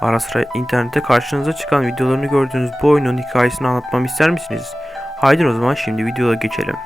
Ara sıra internette karşınıza çıkan videolarını gördüğünüz bu oyunun hikayesini anlatmamı ister misiniz? Haydi o zaman şimdi videoya geçelim.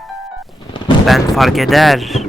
Ben fark eder.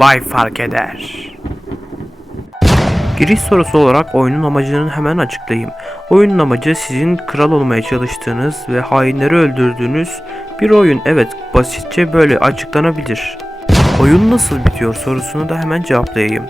Bay fark eder. Giriş sorusu olarak oyunun amacını hemen açıklayayım. Oyunun amacı sizin kral olmaya çalıştığınız ve hainleri öldürdüğünüz bir oyun. Evet, basitçe böyle açıklanabilir. Oyun nasıl bitiyor sorusunu da hemen cevaplayayım.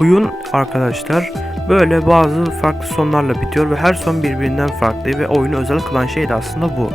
Oyun arkadaşlar böyle bazı farklı sonlarla bitiyor ve her son birbirinden farklı ve oyunu özel kılan şey de aslında bu.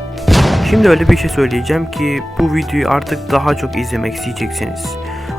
Şimdi öyle bir şey söyleyeceğim ki bu videoyu artık daha çok izlemek isteyeceksiniz.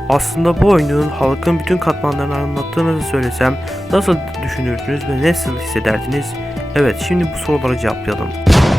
Aslında bu oyunun halkın bütün katmanlarını anlattığınızı söylesem nasıl düşünürdünüz ve nasıl hissederdiniz? Evet şimdi bu sorulara cevaplayalım.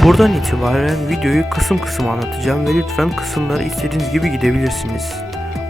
Buradan itibaren videoyu kısım kısım anlatacağım ve lütfen kısımları istediğiniz gibi gidebilirsiniz.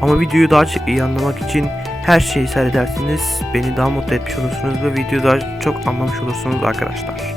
Ama videoyu daha çok iyi anlamak için her şeyi seyredersiniz, beni daha mutlu etmiş olursunuz ve videoyu daha çok anlamış olursunuz arkadaşlar.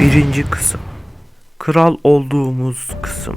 Birinci kısım. Kral olduğumuz kısım.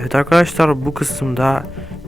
Evet arkadaşlar bu kısımda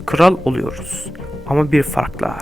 kral oluyoruz. Ama bir farkla.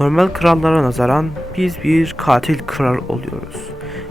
Normal krallara nazaran biz bir katil kral oluyoruz.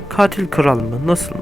Katil kral mı? Nasıl mı?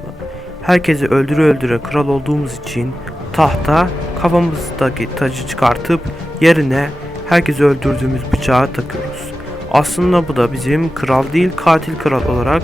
Herkesi öldüre öldüre kral olduğumuz için tahta kafamızdaki tacı çıkartıp yerine herkesi öldürdüğümüz bıçağı takıyoruz. Aslında bu da bizim kral değil katil kral olarak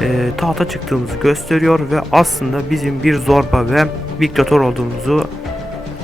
e, tahta çıktığımızı gösteriyor ve aslında bizim bir zorba ve diktatör olduğumuzu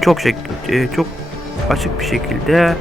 çok şek e, çok açık bir şekilde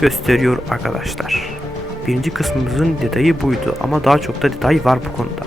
gösteriyor arkadaşlar. Birinci kısmımızın detayı buydu ama daha çok da detay var bu konuda.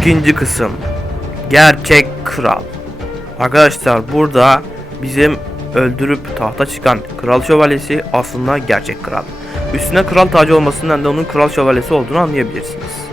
İkinci kısım gerçek kral. Arkadaşlar burada bizim öldürüp tahta çıkan kral şövalyesi aslında gerçek kral. Üstüne kral tacı olmasından da onun kral şövalyesi olduğunu anlayabilirsiniz.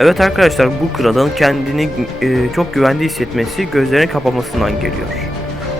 Evet arkadaşlar bu kralın kendini e, çok güvende hissetmesi gözlerini kapamasından geliyor.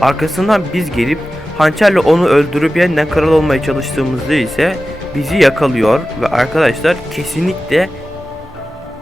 Arkasından biz gelip hançerle onu öldürüp yeniden kral olmaya çalıştığımızda ise bizi yakalıyor ve arkadaşlar kesinlikle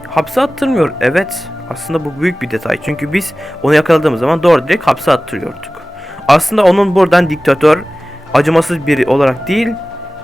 hapse attırmıyor. Evet aslında bu büyük bir detay çünkü biz onu yakaladığımız zaman doğru direkt hapse attırıyorduk. Aslında onun buradan diktatör, acımasız biri olarak değil,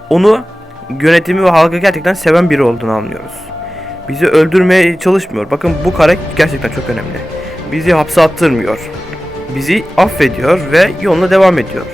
onu yönetimi ve halkı gerçekten seven biri olduğunu anlıyoruz. Bizi öldürmeye çalışmıyor. Bakın bu karakter gerçekten çok önemli. Bizi hapse attırmıyor. Bizi affediyor ve yoluna devam ediyor.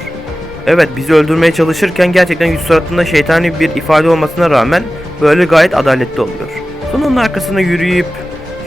Evet bizi öldürmeye çalışırken gerçekten yüz suratında şeytani bir ifade olmasına rağmen böyle gayet adaletli oluyor. Sonra onun arkasına yürüyüp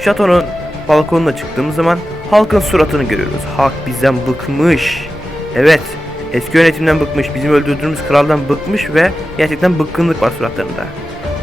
şatonun balkonuna çıktığımız zaman halkın suratını görüyoruz. Halk bizden bıkmış. Evet eski yönetimden bıkmış, bizim öldürdüğümüz kraldan bıkmış ve gerçekten bıkkınlık var suratlarında.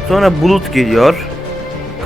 Sonra bulut geliyor.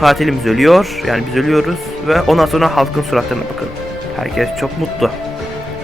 Katilimiz ölüyor. Yani biz ölüyoruz ve ondan sonra halkın suratlarına bakın. Herkes çok mutlu.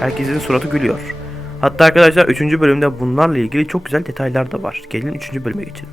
Herkesin suratı gülüyor. Hatta arkadaşlar 3. bölümde bunlarla ilgili çok güzel detaylar da var. Gelin 3. bölüme geçelim.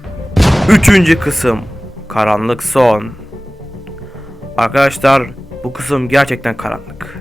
3. kısım. Karanlık son. Arkadaşlar bu kısım gerçekten karanlık.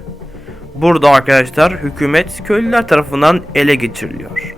Burada arkadaşlar hükümet köylüler tarafından ele geçiriliyor.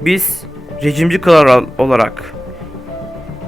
Biz rejimci kral olarak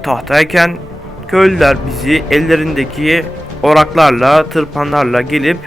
tahtayken köylüler bizi ellerindeki oraklarla, tırpanlarla gelip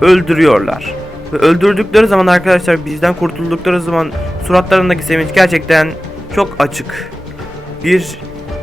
öldürüyorlar. Ve öldürdükleri zaman arkadaşlar bizden kurtuldukları zaman suratlarındaki sevinç gerçekten çok açık. Bir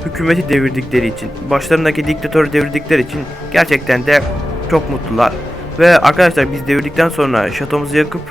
hükümeti devirdikleri için, başlarındaki diktatörü devirdikleri için gerçekten de çok mutlular. Ve arkadaşlar biz devirdikten sonra şatomuzu yakıp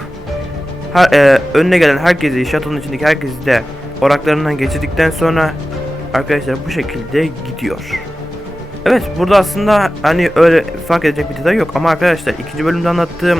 her, e, önüne gelen herkesi, şatonun içindeki herkesi de oraklarından geçirdikten sonra arkadaşlar bu şekilde gidiyor. Evet burada aslında hani öyle fark edecek bir detay yok ama arkadaşlar ikinci bölümde anlattığım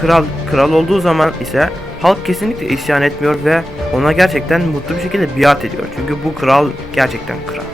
kral kral olduğu zaman ise halk kesinlikle isyan etmiyor ve ona gerçekten mutlu bir şekilde biat ediyor. Çünkü bu kral gerçekten kral.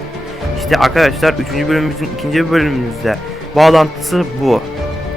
İşte arkadaşlar 3. bölümümüzün ikinci bölümümüzde bağlantısı bu.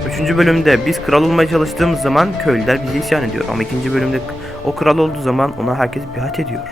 3. bölümde biz kral olmaya çalıştığımız zaman köylüler bize isyan ediyor ama ikinci bölümde o kral olduğu zaman ona herkes biat ediyor.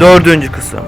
Dördüncü kısım.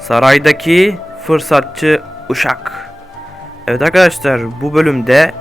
Saraydaki fırsatçı uşak. Evet arkadaşlar bu bölümde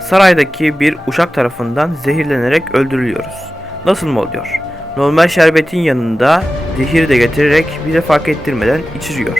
saraydaki bir uşak tarafından zehirlenerek öldürülüyoruz. Nasıl mı oluyor? Normal şerbetin yanında zehiri de getirerek bize fark ettirmeden içiriyor.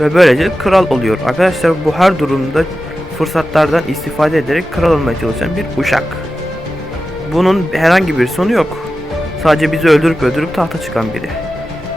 Ve böylece kral oluyor. Arkadaşlar bu her durumda fırsatlardan istifade ederek kral olmaya çalışan bir uşak. Bunun herhangi bir sonu yok. Sadece bizi öldürüp öldürüp tahta çıkan biri.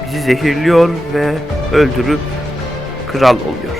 Bizi zehirliyor ve öldürüp kral oluyor.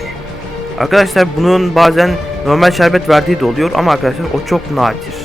Arkadaşlar bunun bazen normal şerbet verdiği de oluyor ama arkadaşlar o çok nadir.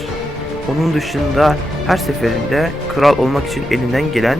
Onun dışında her seferinde kral olmak için elinden gelen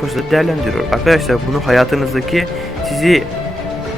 fırsatı değerlendiriyor. Arkadaşlar bunu hayatınızdaki sizi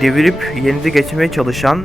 devirip yerinize geçirmeye çalışan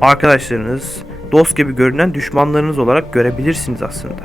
arkadaşlarınız, dost gibi görünen düşmanlarınız olarak görebilirsiniz aslında.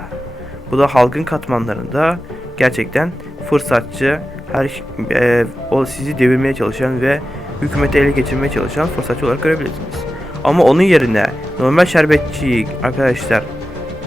Bu da halkın katmanlarında gerçekten fırsatçı, her e, o sizi devirmeye çalışan ve hükümeti ele geçirmeye çalışan fırsatçı olarak görebilirsiniz. Ama onun yerine normal şerbetçiyi arkadaşlar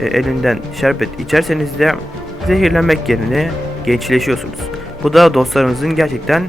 e, elinden şerbet içerseniz de zehirlenmek yerine gençleşiyorsunuz. Bu da dostlarınızın gerçekten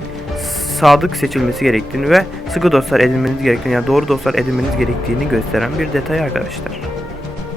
sadık seçilmesi gerektiğini ve sıkı dostlar edinmeniz gerektiğini yani doğru dostlar edinmeniz gerektiğini gösteren bir detay arkadaşlar.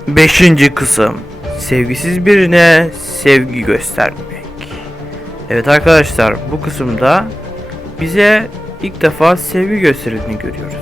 Beşinci kısım Sevgisiz birine sevgi göstermek. Evet arkadaşlar bu kısımda bize ilk defa sevgi gösterildiğini görüyoruz.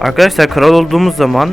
Arkadaşlar kral olduğumuz zaman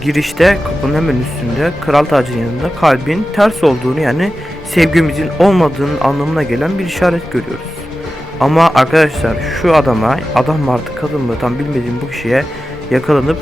girişte kapının hemen üstünde kral tacının yanında kalbin ters olduğunu yani sevgimizin olmadığının anlamına gelen bir işaret görüyoruz. Ama arkadaşlar şu adama adam mı artık kadın mı tam bilmediğim bu kişiye yakalanıp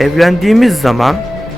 evlendiğimiz zaman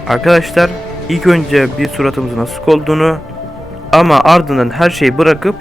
arkadaşlar ilk önce bir suratımızın asık olduğunu ama ardından her şeyi bırakıp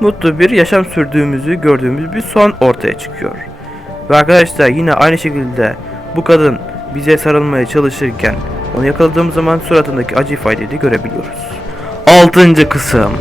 mutlu bir yaşam sürdüğümüzü gördüğümüz bir son ortaya çıkıyor. Ve arkadaşlar yine aynı şekilde bu kadın bize sarılmaya çalışırken onu yakaladığımız zaman suratındaki acı ifadeyi de görebiliyoruz. Altıncı kısım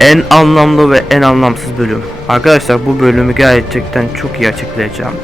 en anlamlı ve en anlamsız bölüm. Arkadaşlar bu bölümü gerçekten çok iyi açıklayacağım.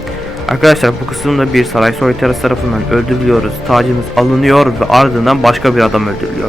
Arkadaşlar bu kısımda bir saray soytarısı tarafından öldürülüyoruz. Tacımız alınıyor ve ardından başka bir adam öldürülüyor.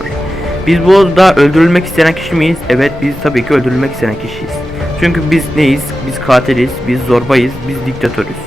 Biz burada öldürülmek istenen kişi miyiz? Evet biz tabii ki öldürülmek istenen kişiyiz. Çünkü biz neyiz? Biz katiliz, biz zorbayız, biz diktatörüz.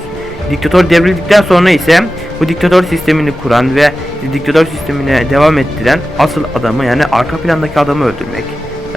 Diktatör devrildikten sonra ise bu diktatör sistemini kuran ve diktatör sistemine devam ettiren asıl adamı yani arka plandaki adamı öldürmek.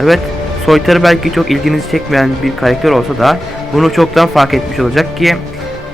Evet soytarı belki çok ilginizi çekmeyen bir karakter olsa da bunu çoktan fark etmiş olacak ki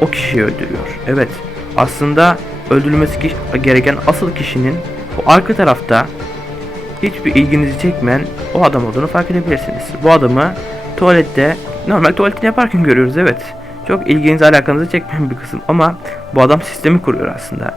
o kişiyi öldürüyor. Evet aslında öldürülmesi gereken asıl kişinin o arka tarafta hiçbir ilginizi çekmeyen o adam olduğunu fark edebilirsiniz. Bu adamı tuvalette normal tuvaletini yaparken görüyoruz evet. Çok ilginizi alakanızı çekmeyen bir kısım ama bu adam sistemi kuruyor aslında.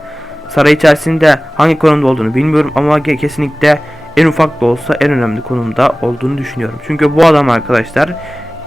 Saray içerisinde hangi konumda olduğunu bilmiyorum ama kesinlikle en ufak da olsa en önemli konumda olduğunu düşünüyorum. Çünkü bu adam arkadaşlar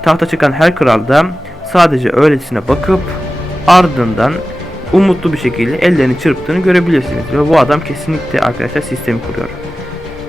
tahta çıkan her kralda sadece öylesine bakıp ardından umutlu bir şekilde ellerini çırptığını görebilirsiniz. Ve bu adam kesinlikle arkadaşlar sistemi kuruyor.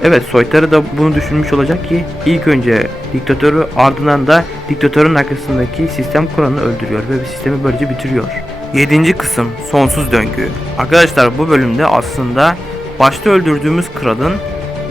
Evet soytarı da bunu düşünmüş olacak ki ilk önce diktatörü ardından da diktatörün arkasındaki sistem kuranı öldürüyor ve sistemi böylece bitiriyor. 7. kısım sonsuz döngü. Arkadaşlar bu bölümde aslında başta öldürdüğümüz kralın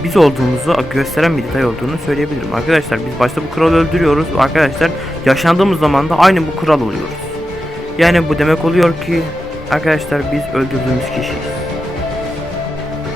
biz olduğumuzu gösteren bir detay olduğunu söyleyebilirim. Arkadaşlar biz başta bu kralı öldürüyoruz arkadaşlar yaşandığımız zaman da aynı bu kral oluyoruz. Yani bu demek oluyor ki arkadaşlar biz öldürdüğümüz kişiyiz.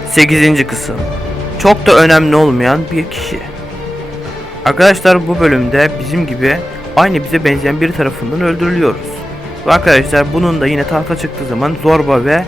8. kısım çok da önemli olmayan bir kişi. Arkadaşlar bu bölümde bizim gibi aynı bize benzeyen bir tarafından öldürülüyoruz. Ve arkadaşlar bunun da yine tahta çıktığı zaman zorba ve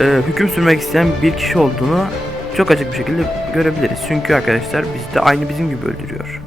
e, hüküm sürmek isteyen bir kişi olduğunu çok açık bir şekilde görebiliriz. Çünkü arkadaşlar bizi de aynı bizim gibi öldürüyor.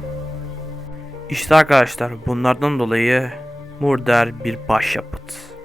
İşte arkadaşlar bunlardan dolayı Murder bir başyapıt.